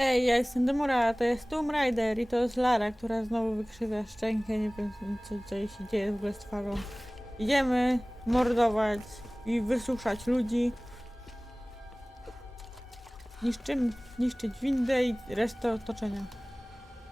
Ej, ja jestem Demora, a to jest Tomb Raider i to jest Lara, która znowu wykrzywia szczękę, nie wiem co, jej się dzieje w ogóle z twarzą. Idziemy mordować i wysuszać ludzi. Niszczymy, niszczyć windę i resztę otoczenia.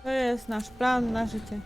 To jest nasz plan na życie.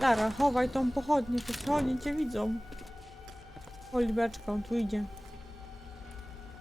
Lara, chowaj tą pochodnię, to oni cię widzą. Polibeczką, tu idzie.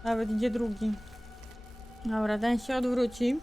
Nawet idzie drugi. Dobra, ten się odwróci.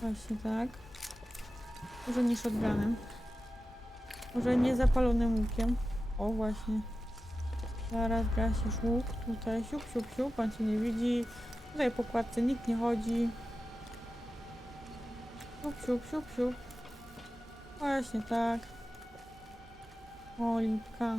Właśnie tak. Może nie shotgunem. Może nie zapalonym łukiem. O, właśnie. Zaraz gasisz łuk. Tutaj siup, siup, siup. Pan cię nie widzi. Tutaj po kładce nikt nie chodzi. Siup, siup, siup, siup. Właśnie tak. O, lipka.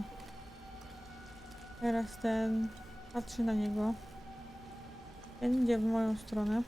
Teraz ten patrzy na niego. Ten idzie w moją stronę.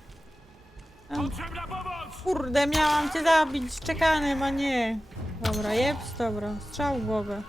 Potrzebna pomoc! Kurde, miałam cię zabić czekanym, a nie. Dobra, jeps, dobra. Strzał w głowę.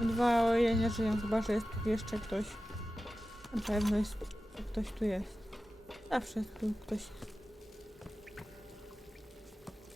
Dwa o ile nie żyją, chyba że jest tu jeszcze ktoś. Na pewno jest ktoś tu jest. Zawsze jest tu ktoś.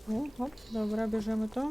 O, hop, dobra, bierzemy to.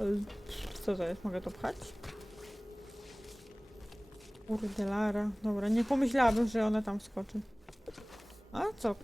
Ej, Co to jest? Mogę to pchać? Kurde, Lara. Dobra, nie pomyślałabym, że ona tam skoczy. A co?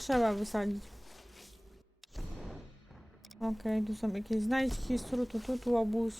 Trzeba wysadzić. Okej, tu są jakieś znajdźki, strutu, tutu, obóz.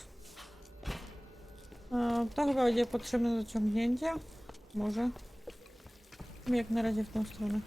E, to chyba będzie potrzebne do ciągnięcia. Może. Jak na razie w tą stronę.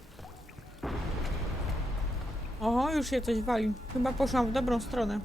Oho, już się coś wali. Chyba poszłam w dobrą stronę.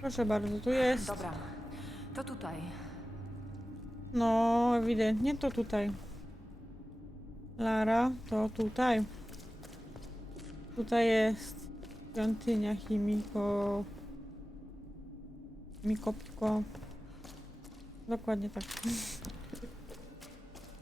Proszę bardzo, tu jest. Dobra, to tutaj. No, ewidentnie to tutaj. Lara, to tutaj. Tutaj jest świątynia Chimiko. Mikopko. Dokładnie tak.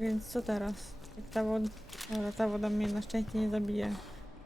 Więc co teraz? Jak ta woda... Dobra, ta woda mnie na szczęście nie zabije.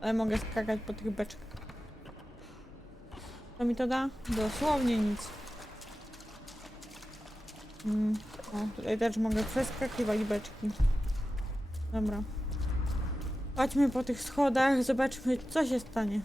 Ale mogę skakać po tych beczkach. Co mi to da? Dosłownie nic. Mm. O, tutaj też mogę przeskakiwać beczki. Dobra. Chodźmy po tych schodach, zobaczmy co się stanie.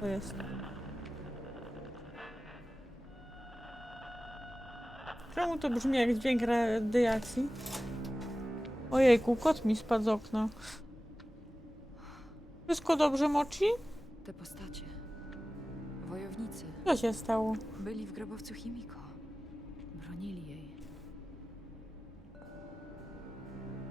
To jest. Czemu to brzmi jak dźwięk radiacji? Ojejku, kot mi spadł z okna. Wszystko dobrze moci? Te postacie. Wojownicy. Co się stało? Byli w grobowcu Chimiko. Bronili jej.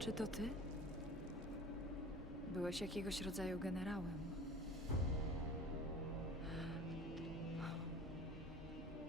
Czy to ty? Byłeś jakiegoś rodzaju generałem.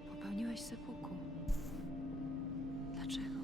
Popełniłeś sepuku. Dlaczego?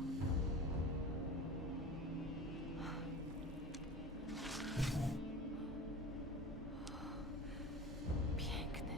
Piękny.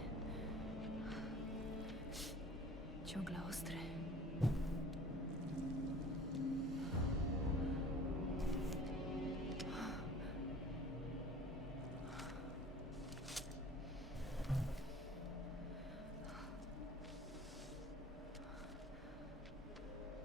Ciągle ostry.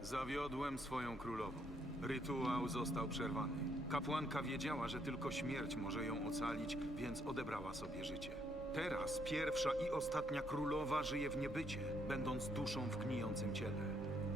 Zawiodłem swoją królową. Rytuał został przerwany. Kapłanka wiedziała, że tylko śmierć może ją ocalić, więc odebrała sobie życie. Teraz pierwsza i ostatnia królowa żyje w niebycie, będąc duszą w gnijącym ciele.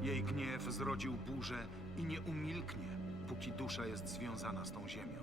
Jej gniew zrodził burzę i nie umilknie, póki dusza jest związana z tą ziemią.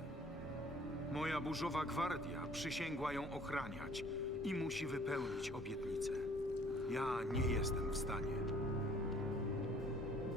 Moja burzowa gwardia przysięgła ją ochraniać i musi wypełnić obietnicę. Ja nie jestem w stanie.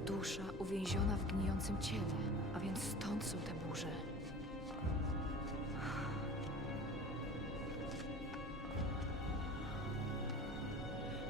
Dusza uwięziona w gnijącym ciele, a więc stąd są te burze.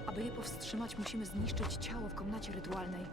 Aby je powstrzymać, musimy zniszczyć ciało w komnacie rytualnej.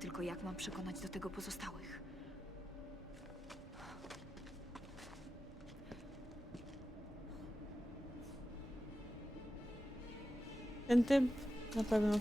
Tylko jak mam przekonać do tego pozostałych? Ten typ na pewno.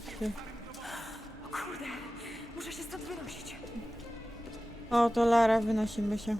O, to Lara, wynosimy się.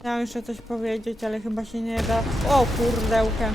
Chciałam jeszcze coś powiedzieć, ale chyba się nie da. O, kurdełkę.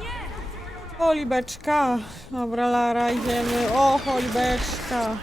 Nie! Cholibeczka. Dobra, Lara, idziemy. O, cholibeczka.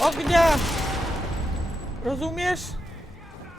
Ognia! Rozumiesz?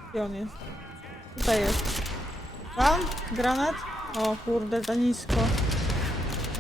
Gdzie on jest? Tutaj jest. Tam? Granat? O kurde, za nisko.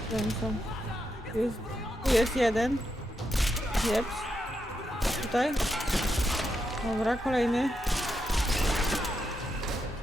Tu jest, tu jest jeden. Pieprz. Tutaj. Dobra, kolejny.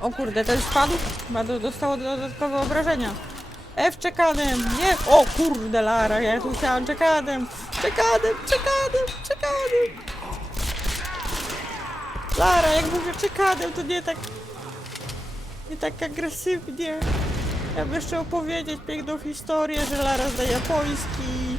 O kurde, ten spadł. Bardzo dostało dodatkowe obrażenia. F czekanem, nie! O kurde, Lara, ja tu chciałam czekanem. Czekanem, czekanem, czekanem. Lara, jak mówię czekanem, to nie tak... Nie tak agresywnie. Ja bym jeszcze opowiedzieć piękną historię, że Lara zna japoński,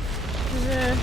że...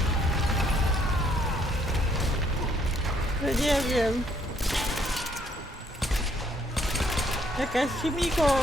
Nie wiem. Jakaś chimiko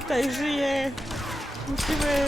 tutaj żyje. Musimy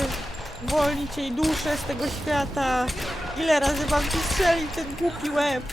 uwolnić jej duszę z tego świata. Ile razy mam ci strzelić ten głupi łeb?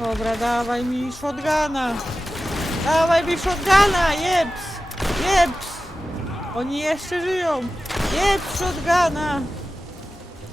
Dobra, dawaj mi shotguna. Dawaj mi shotguna, jeps! Jeps! Oni jeszcze żyją! Jeps shotguna!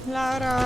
Lara!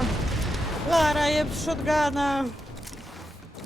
Lara, jeps shotguna!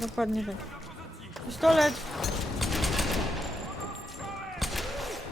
Dokładnie tak. Pistolet!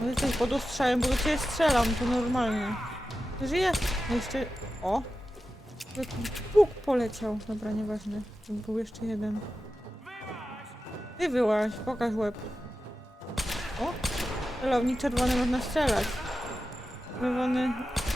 No jesteś pod bo do ciebie strzelam, to normalnie. Żyje? No jeszcze... O! Jaki Bóg poleciał. Dobra, nieważne. Tu Był jeszcze jeden. Ty wyłaś, pokaż łeb. O! Celownik czerwony można strzelać. Czerwony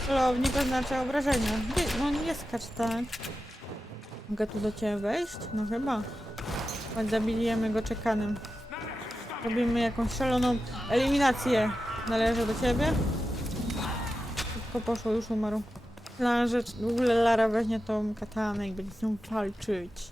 celownik oznacza obrażenia. Ty, no nie skacz tak. Mogę tu do ciebie wejść? No chyba. Chodź, zabijemy go czekanym. Robimy jakąś szaloną eliminację. Należy do ciebie. Szybko poszło, już umarł. Lara, że w ogóle Lara weźmie tą katanę i będzie z nią walczyć.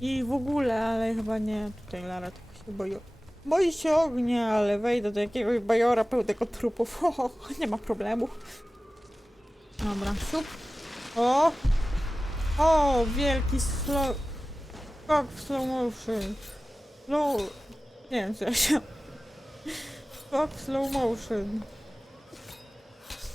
I w ogóle, ale chyba nie. Tutaj Lara tylko się boi. Boi się ognia, ale wejdę do jakiegoś bajora pełnego trupów. O, nie ma problemu. Dobra, siup. O! O, wielki slow... Skok w slow motion. Slow... Nie wiem co ja się... Skok slow motion.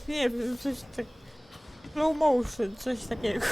Nie wiem, coś tak... Slow motion, coś takiego.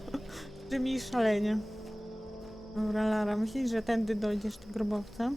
Brzmi szalenie. Dobra, Lara, myślisz, że tędy dojdziesz do grobowca?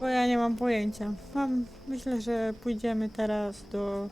Bo ja nie mam pojęcia. Mam... Myślę, że pójdziemy teraz do...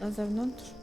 na zewnątrz.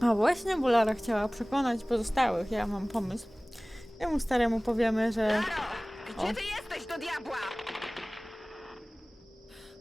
A właśnie, bo Lara chciała przekonać pozostałych. Ja mam pomysł. Temu staremu powiemy, że... Gdzie ty jesteś do diabła?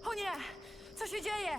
O nie! Co się dzieje?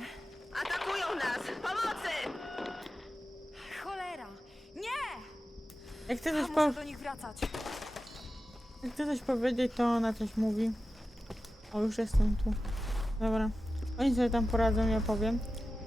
Atakują nas! Pomocy! Cholera! Nie! Jak ty coś, Muszę po... do nich wracać. Jak ty coś powiedzieć, to ona coś mówi. O, już jestem tu. Dobra. Oni sobie tam poradzą, ja powiem.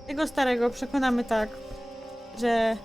Tego starego przekonamy tak, że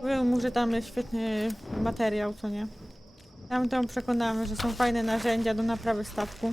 powiemy mu, że tam jest świetny materiał, co nie? Tamtą przekonamy, że są fajne narzędzia do naprawy statku.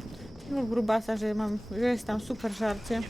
Tego grubasa, że, mam, że jest tam super żarcie.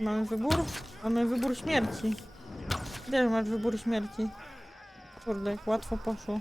Mamy wybór? Mamy wybór? Śmierci. Też masz wybór śmierci. Kurde, jak łatwo poszło.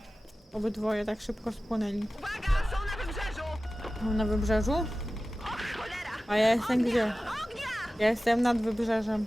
Obydwoje tak szybko spłonęli. Uwaga! Są na wybrzeżu! No, Na wybrzeżu? A ja jestem gdzie? Ja jestem nad wybrzeżem.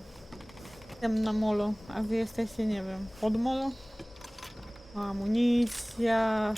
Jestem na molo, a wy jesteście, nie wiem, pod molo? Amunicja.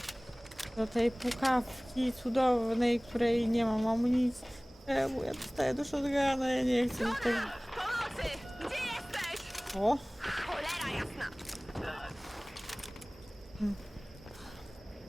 Do tej pukawki cudownej, której nie mam amunicji. Czemu ja dostaję do shotguna? Ja nie chcę tego. Pomocy! Gdzie jesteś? O! Cholera jasna!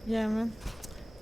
Idziemy.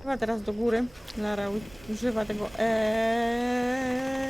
Chyba teraz do góry. Lara używa tego eee.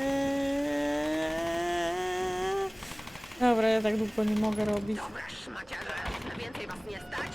Dobra, ja tak długo nie mogę robić. Dobra, szmaciarze! Więcej was nie stać?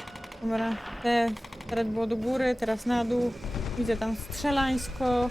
Dobra, te, teraz było do góry, teraz na dół. Widzę tam strzelańsko.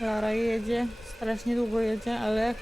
Lara jedzie. Strasznie długo jedzie, ale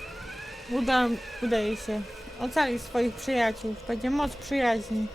uda, udaje się ocalić swoich przyjaciół. Będzie moc przyjaźni.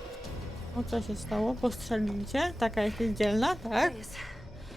O co się stało? Postrzeliliście? Taka jesteś dzielna, tak? Jest?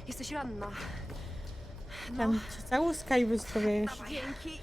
Jesteś ranna. No, Tam ci całuska i wyzdrowiejesz. Dzięki!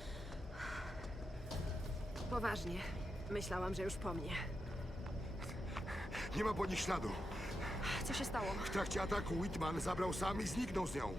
Co się stało? W trakcie ataku Whitman zabrał sam i zniknął z nią.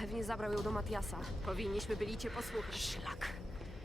Pewnie zabrał ją do Matiasa. Powinniśmy byli cię posłuchać. Szlak.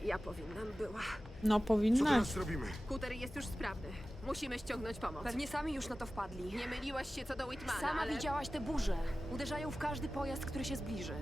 Ja powinnam była. No Co powinnaś. teraz zrobimy? Kuter jest już sprawny. Musimy ściągnąć pomoc. Pewnie sami już na to wpadli. Nie myliłaś się co do Whitmana, Sama ale... widziałaś te burze. Uderzają w każdy pojazd, który się zbliży.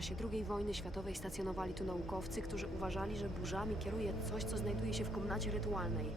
Czasie II wojny światowej stacjonowali tu naukowcy, którzy uważali, że burzami kieruje coś, co znajduje się w komnacie rytualnej.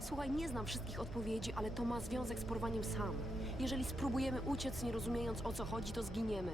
Słuchaj, nie znam wszystkich odpowiedzi, ale to ma związek z porwaniem sam. Jeżeli spróbujemy uciec, nie rozumiejąc o co chodzi, to zginiemy.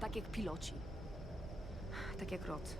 Tak jak piloci. Tak jak Rod.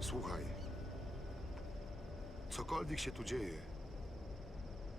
Słuchaj. Cokolwiek się tu dzieje,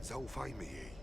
zaufajmy jej.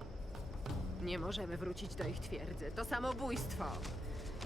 Nie możemy wrócić do ich twierdzy. To samobójstwo.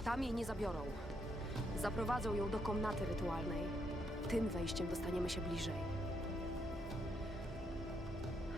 Tam jej nie zabiorą. Zaprowadzą ją do komnaty rytualnej. Tym wejściem dostaniemy się bliżej.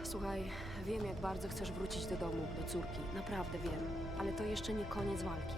Słuchaj, wiem jak bardzo chcesz wrócić do domu, do córki. Naprawdę wiem. Ale to jeszcze nie koniec walki.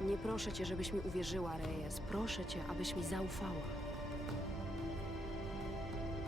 Nie proszę cię, żebyś mi uwierzyła, Reyes. Proszę cię, abyś mi zaufała.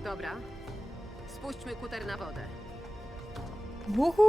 Dobra. Spuśćmy kuter na wodę. Uhu,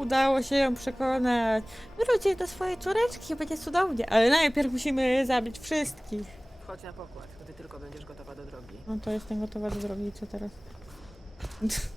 udało się ją przekonać. Wróćcie do swojej córeczki, będzie cudownie. Ale najpierw musimy zabić wszystkich. Wchodź na pokład, gdy tylko będziesz gotowa do drogi. No to jestem gotowa do drogi, co teraz?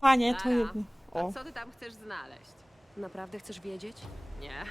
Panie, to Lara, jedno. A O, co ty tam chcesz znaleźć? Naprawdę chcesz wiedzieć? Nie,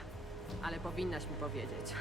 ale powinnaś mi powiedzieć.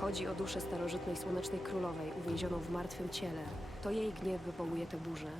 Chodzi o duszę starożytnej słonecznej królowej, uwięzioną w martwym ciele. To jej gniew wywołuje tę burzę.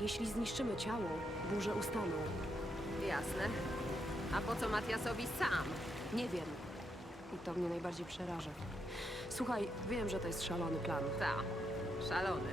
Jeśli zniszczymy ciało, burze ustaną. Jasne. A po co Matiasowi sam? Nie wiem. I to mnie najbardziej przeraża. Słuchaj, wiem, że to jest szalony plan. Ta, szalony.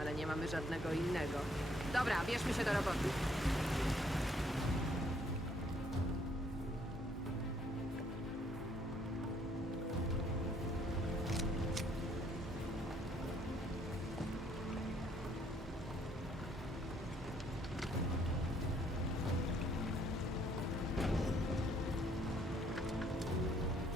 Ale nie mamy żadnego innego. Dobra, bierzmy się do roboty.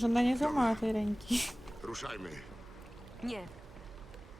Żąda nie złamała tej ręki. Ruszajmy. Nie.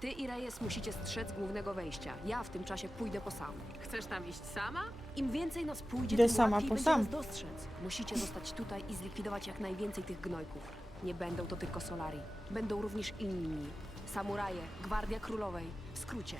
Ty i Reyes musicie strzec głównego wejścia. Ja w tym czasie pójdę po sam. Chcesz tam iść sama? Im więcej nas pójdzie, Idę tym sama łatwiej po będzie sam. nas dostrzec. Musicie zostać tutaj i zlikwidować jak najwięcej tych gnojków. Nie będą to tylko Solari. Będą również inni. Samuraje, Gwardia Królowej. W skrócie.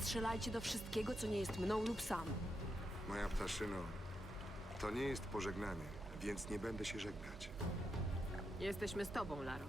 Strzelajcie do wszystkiego, co nie jest mną lub sam. Moja ptaszyno, to nie jest pożegnanie, więc nie będę się żegnać. Jesteśmy z tobą, Laro.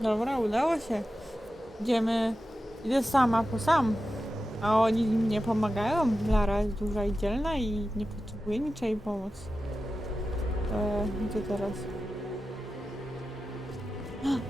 Dobra, udało się. Idziemy. Idę sama po sam. A oni mi nie pomagają. Lara jest duża i dzielna i nie potrzebuje niczej pomocy. E, gdzie teraz?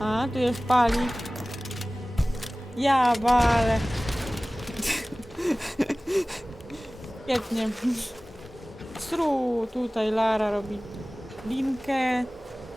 A, tu jest palik. Ja walę. Świetnie. Sru, tutaj Lara robi linkę.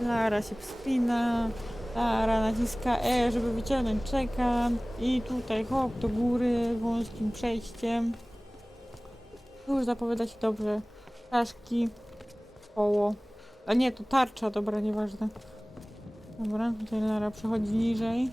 Lara się wspina. Lara naciska E, żeby wyciągnąć czekan. I tutaj hop do góry wąskim przejściem. Już zapowiada się dobrze. Czaszki. Koło. A nie, to tarcza, dobra, nieważne. Dobra, tutaj Lara przechodzi niżej.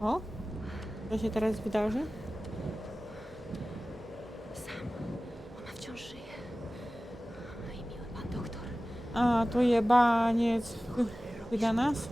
O! Co się teraz wydarzy? Sam. Ona wciąż żyje. I miły pan doktor. A, to jebaniec. Wyda nas?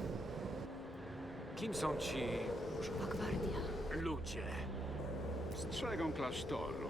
Kim są ci Żuba Gwardia. ludzie? Strzegą klasztoru.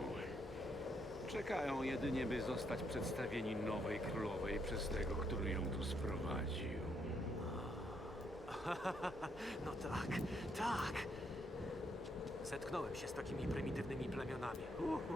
Czekają jedynie, by zostać przedstawieni nowej królowej przez tego, który ją tu sprowadził. No tak, tak. Zetknąłem się z takimi prymitywnymi plemionami. Uhu.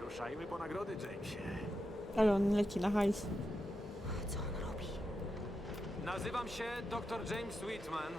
Ruszajmy po nagrody, Jamesie. Ale on leci na hajs. Co on robi? Nazywam się dr James Whitman.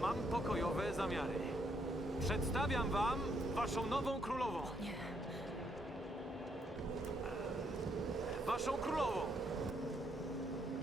Mam pokojowe zamiary. Przedstawiam wam waszą nową królową. Waszą królową.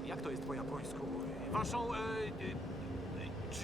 Jak to jest po japońsku? Waszą... E, e,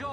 jo...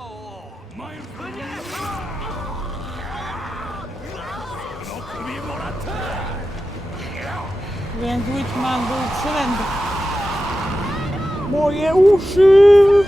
Więc Whitman był. Moje uszy!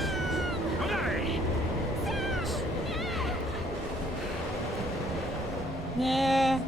Nie,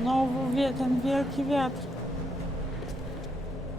znowu wie, ten wielki wiatr.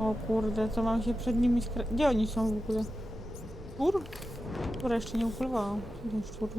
O kurde, co mam się przed nimi skra... Gdzie oni są w ogóle? Szczur? Która jeszcze nie ten szczur?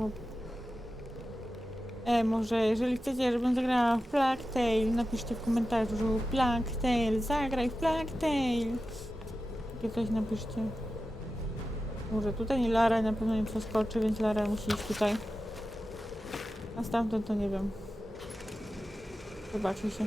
E, może jeżeli chcecie, żebym zagrała w Plague Tale, napiszcie w komentarzu Plague Tale, zagraj w Plague Tale. Takie coś napiszcie. Może tutaj Lara na pewno nie przeskoczy, więc Lara musi iść tutaj. A stamtąd to nie wiem. Zobaczy się.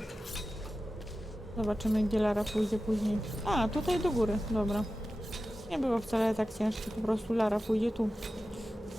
Zobaczymy, gdzie Lara pójdzie później. A, tutaj do góry, dobra. Nie było wcale tak ciężko, po prostu Lara pójdzie tu.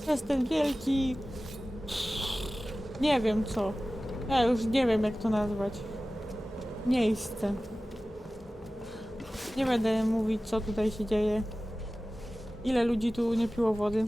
Przez ten wielki... Nie wiem co. Ja już nie wiem, jak to nazwać. Miejsce. Nie będę mówić, co tutaj się dzieje. Ile ludzi tu nie piło wody.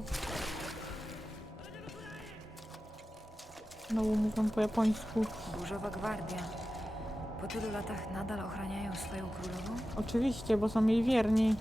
Znowu mówią po japońsku. Burzowa gwardia. Po tylu latach nadal ochraniają swoją królową? Oczywiście, bo są jej wierni.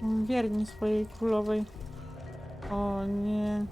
Są Wierni swojej królowej. O nie.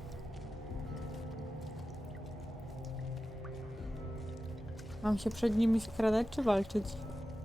Mam się przed nimi skradać czy walczyć?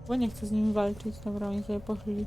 Bo nie chcę z nimi walczyć. Dobra, oni sobie poszli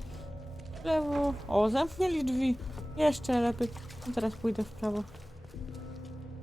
w lewo. O, zamknęli drzwi. Jeszcze lepiej. No teraz pójdę w prawo.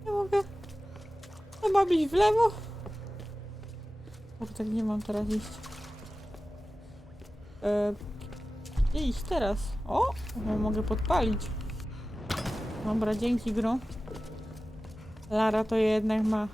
Nie mogę. Ma być w lewo? Kurde, nie mam teraz iść. E, iść teraz? O! o, Mogę podpalić. Dobra, dzięki gro. Lara to jednak ma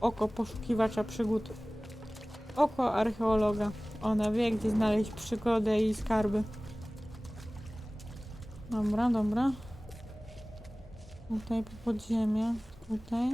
oko poszukiwacza przygód. Oko archeologa. Ona wie, gdzie znaleźć przygodę i skarby. Dobra, dobra. Tutaj po podziemie. Tutaj.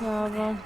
Dobra.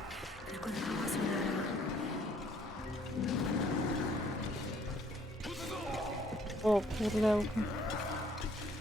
O kurdełku.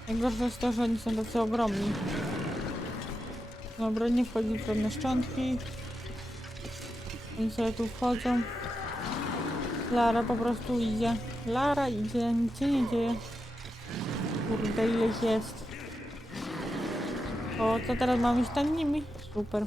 Najgorsze jest to, że oni są tacy ogromni. Dobra, nie wchodzi w żadne szczątki. Oni sobie tu wchodzą. Lara po prostu idzie. Lara idzie, nic się nie dzieje. Kurde, ile jest. O, co teraz mam iść tam nimi? Super.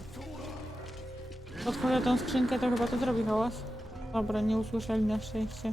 Otworzę tą skrzynkę, to chyba to zrobi hałas. Dobra, nie usłyszeli na szczęście.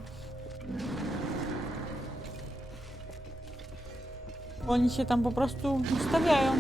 Oni się tam po prostu ustawiają.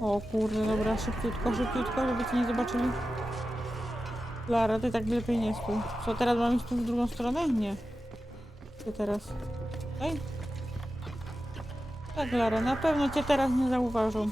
O kurde, dobra, szybciutko, szybciutko, żeby cię nie zobaczyli. Lara, ty tak lepiej nie stój. Co, teraz mam iść tu w drugą stronę? Nie. Ty teraz. Tutaj? Tak, Lara, na pewno cię teraz nie zauważą.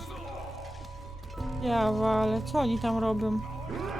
Ja ale co oni tam robią?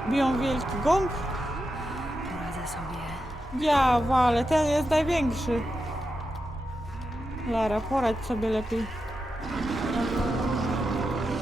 Biją wielki gąb? Poradzę sobie. Ja ale ten jest największy. Lara, poradź sobie lepiej.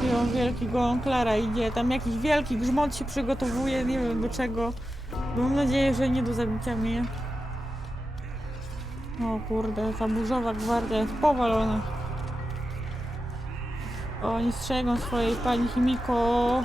Biją wielki gąb, Lara idzie. Tam jakiś wielki grzmot się przygotowuje, nie wiem do czego. Mam nadzieję, że nie do zabicia mnie. O kurde, ta burzowa gwardia jest powalona. Oni strzegą swojej pani Chimiko.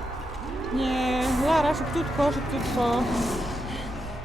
Nie, Lara, szybciutko, szybciutko.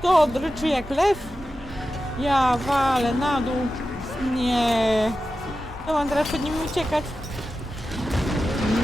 To ryczy jak lew. Ja walę na dół. Nie. To mam teraz przed nimi uciekać.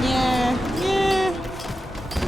Nie, nie,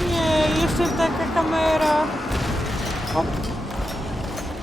nie, jeszcze taka kamera. Hop.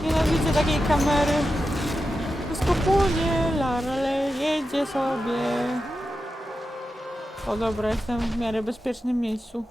Nienawidzę takiej kamery. Wszystko płonie, Larle jedzie sobie. O dobra, jestem w miarę bezpiecznym miejscu.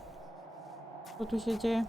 Co tu się dzieje?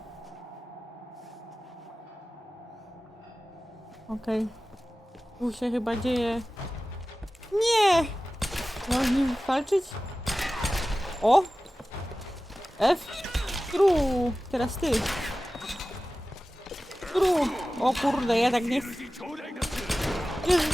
Okej. Tu się chyba dzieje... Nie! Mam z nim walczyć? O! F! Tru! Teraz ty! Tru! O kurde, ja tak nie chcę. Jezu.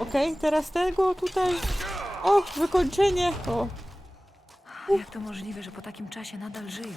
Okej. Okej, teraz tego tutaj. O, wykończenie! O, Jak to możliwe, że po takim czasie nadal żyją?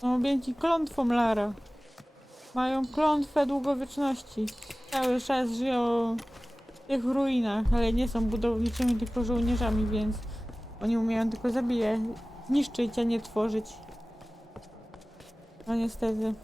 Są objęci klątwą Lara. Mają klątwę długowieczności. Cały czas żyją w tych ruinach, ale nie są budowniczymi, tylko żołnierzami, więc oni umieją tylko zabijać, niszczyć, a nie tworzyć. No niestety.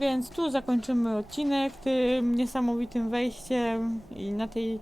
Więc tu zakończymy odcinek tym niesamowitym wejściem i na tej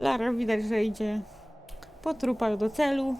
Lara widać, że idzie po trupach do celu,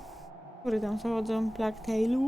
który tam schodzą, Blacktail.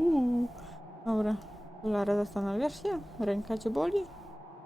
Dobra, Lara zastanawiasz się? Ręka cię boli?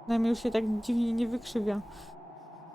Najmniej już się tak dziwnie nie wykrzywia.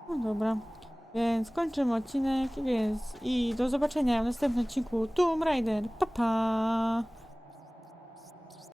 No dobra. Więc kończymy odcinek, więc i do zobaczenia w następnym odcinku Tomb Raider. Pa pa!